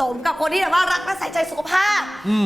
สมกับคนที่แบบว่ารักและใส่ใจสุขภาพ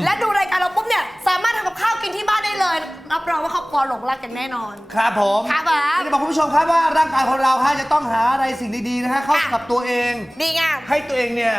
และดูรายการเราปุ๊บเนี่ยสามารถทำกับข้าวกินที่บ้านได้เลยรับรองว่าครอบครัวหลงรักกันแน่นอน ครับผมครับผม จะบอกคุณผู้ชมครับว่าร่างกายของเราฮะจะต้องหาอะไรสิ่งดีๆนะฮะเข้าค่ะกับตัวเอง ดีงาม ให้ตัวเองเนี่ย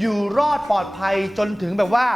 อยู่รอดปลอดภัยจนถึงแบบว่า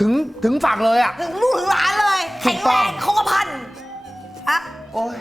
ถึงถึงฝั่งเลยอะ ถึงลูกถึงหลานเลยถูแข็กงต้แรอง งคงกระพันอะโอ้ย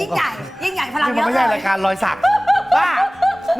ยิ่งใหญ่ ยิ่งใหญ่พลังนี่เยมันอะไม่ใช่เลรายยการรอยสักบ้า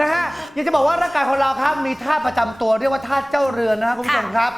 นะฮะอยากจะบอกว่าร่างกายของเราครับมีธาตุประจำตัวเรียกว่าธาตุเจ้าเรือนนะฮะคุณผู้ชมครับ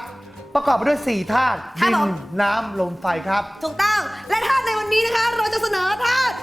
ประกอบไปด้วยสี่ธาตุครับดิผมน้ำลมไฟครับ ถูกต้องและธาตุในวันนี้นะคะ เราจะเสนอธาตุ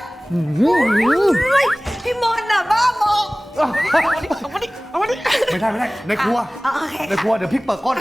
เฮ้ยพี่มนต์น่ะบ้าบอเอามาดิเอามาดิไม่ได้ไม่ได้ในครัวอะโอเคในครัวเดี๋ยวพริกเปิดก้น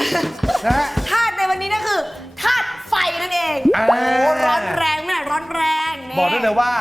นะฮะธาตุในวันนี้นั่นคือธาตุไฟนั่นเองอ่าโอ้โหร้อนแรงไม่ไหนร้อนแรงนี่ บอกได้เลยว่า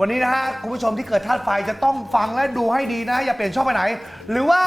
วันนี้นะฮะคุณผู้ชมที่เกิดธาตุไฟจะต้องฟังและดูให้ดีนะ อย่าเปลี่ยนช่องไปไหน หรือว่า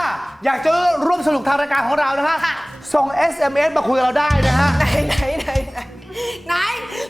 อยากจะร่วมสนุกทางรายการของเรานะฮะค่ะ ส่ง SMS มาคุยกับเราได้นะฮะไหนไหนไหนไหนไหน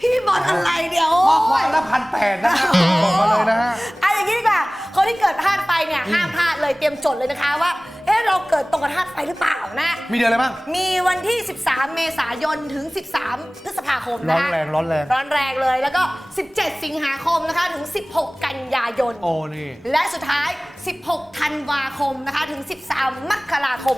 พี่บอลอะไรเดี๋ยวข้อความละพันแปดนะฮะบอกมาเลยนะฮะ อะอย่างนี้ดีกว่าคนที่เกิดธาตุไฟเนี่ยห้ามพลาดเลยเตรียมจดเลยนะคะว่า เอ๊ะเราเกิดตรงกับธาตุไฟหรือเปล่านะ มีเดือนอะไรบ้าง มีวันที่ 13 เมษายนถึง 13 พฤษภาคมร้อนะนคะแรงร้อนแรง ร้อนแรงเลย แล้วก็ 17 สิงหาคมนะคะถึง 16 กันยายน โอ้นี่ และสุดท้าย 16 ธันวาคมนะคะถึง 13 มกราคม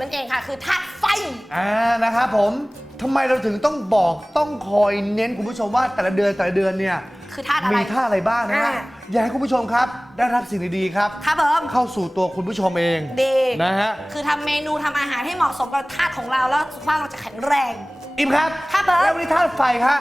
นั่นเองค่ะ คือธาตุไฟ อ่านะครับผมทำไมเราถึงต้องบอกต้องคอยเน้นคุณผู้ชมว่าแต่ละเดือนแต่ละเดือนเนี่ย คือธาตุอะไร มีท่าอะไรบ้างนะฮะอ่า อยากให้คุณผู้ชมครับ ได้รับสิ่งดีๆครับครับเบิ้มเข้าสู่ตัวคุณผู้ชมเองดีนะฮะคือทำเมนูทำอาหารให้เหมาะสมกับธาตุของเราแล้วสุขภาพเราจะแข็งแรง อิมครับครับผม แล้ววันนี้ธาตุไฟครับ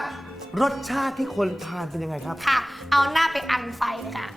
รสชาติที่คนทานเป็นยังไงครับ ค่ะ เอาหน้าไปอันไฟเลยค่ะ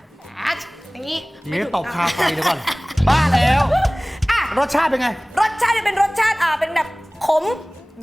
อะอย่างนี้นี่ถูกตบคาไฟเดี๋ยวก่อนบ้าแล้ว อะรสชาติเป็นไงรสชาติจะเป็นรสชาติอ่าเป็นแบบขม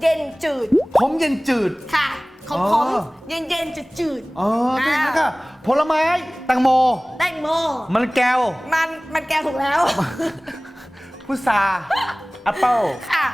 เย็นจืด ขมเย็นจืด ค่ะ ขมอ๋ขมอเย็นเย็นจืดจืดอ๋อเป็นอย่างนั้นค่ะผลไม้แตงโมได้โม มันแก้ว มันมันแกงถูกแล้ว พุทราแอปเปิ้ลค่ะ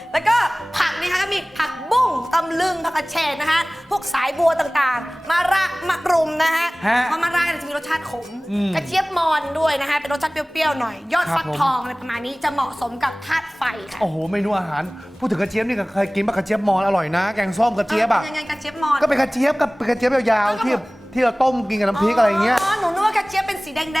แล้วก็ผักนะคะก็มีผักบุ้ง ตำลึงผักกระเฉดนะคะพวกสายบัวต่างๆ มาระมะรุมนะฮะฮะเพราะมะระเนี่ยจะมีรสชาติขม อืมกระเจี๊ยบมอนด้วยนะคะเป็นรสชาติเปรี้ยวๆหน่อย ยอดครับฟักผม ทองอะไรประมาณนี้จะเหมาะสมกับธาตุไฟค่ะโอ้โหเมนูอาหาร พูดถึงกระเจี๊ยบนี่ก็เคยกินปะกระเจี๊ยบมอนอร่อยนะ แกงส้มกระเจี๊ยบอะออยังไงกระเจี๊ยบมอนก็เป็นกระเจี๊ยบกับเป็นกระเจี๊ยบยาวก็ๆที่แบบที่เราต้มกินกับน้ำพริกอะไรอย่างเงี้ย อ๋อหนูนึกว่ากระเจี๊ยบเป็นสีแด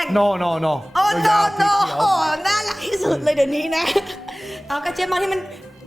งๆ โนโนโนโอ้โนยาวๆโนสีเขียว โอ้น่ารักที่สุดเลยเดี๋ยวนี้นะ เอากระเจี๊ยบมาที่มัน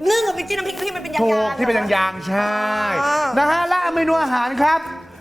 นึ่งกับไปจิ้มน้ำพริกที่มันเป็นยางถูๆกที่เป็นยางๆใช่ อ่าน นะฮะ และเมนูอาหารครับ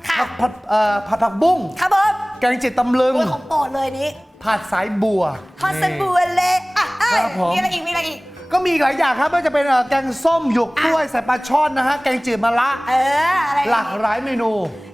ค่ะ ผัดผัดเอ่อผัดผักบุ้งครับเบิร์แกงจิตตำลึง โอ้ยของโปรดเลยนี้ผัดสายบัวทอดเส้นบัวเละอะเอ้ยครับผม มีอะไรอีกมีอะไรอีก ก็มีอีกหลายอย่างครับไม่ว่าจะเป็นเอ่อแกงส้มหยวกกล้วยใส่ปลาช่อนนะฮะ แกงจืดมะระเอออะไรหลากหลายเมนู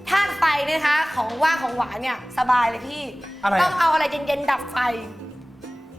ธาตุไฟเนี่ยนะคะ ของว่างของหวานเนี่ยสบายเลยพี่ อะไรอะต้องเอาอะไรเย็นๆดับไฟ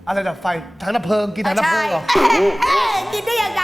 อะไรดับไฟถังดับเพลิงกินถังดับเพลิงเหรอใช่เอ๊ะกินได้ยังไง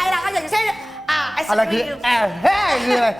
อ่าไอศอะไรคคืรีอมแอบแห้คืออะไร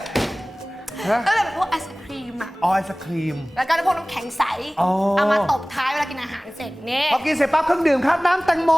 ฮะก็แบบพวกไอศครีมอะออไอศครีม แล้วก็พวกน้ำแข็งใส อ๋อ เอามาตบท้ายเวลากินอาหารเสร็จเนี่ย พอกินเสร็จปั๊บเครื่องดื่มครับน้ำแตงโม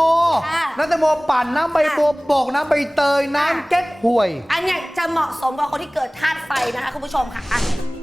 ค่ะน้ำแตงโมปั่นน้ำใบบัวบกน้ำใบเตยน้ำเก๊กฮวย อันเนี้ยจะเหมาะสมกับคนที่เกิดธาตุไฟนะคะคุณผู้ชมค่ะอะและ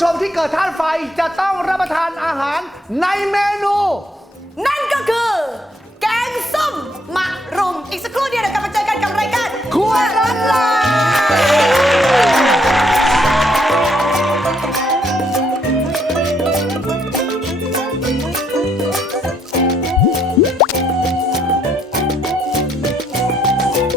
ผู้ชมที่เกิดธาตุไฟจะต้องรับประทานอาหารในเมนู นั่นก็คือ แกงส้มมะรุมอีกสักครู่